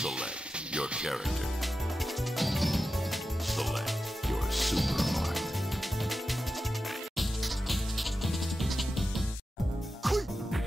Select your character. Select your supermarket.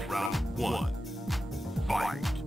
Round one. Fight.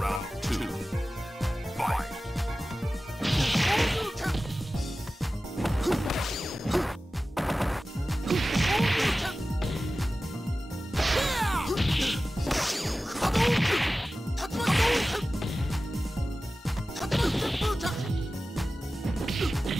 Round two. Fight.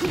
You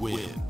win.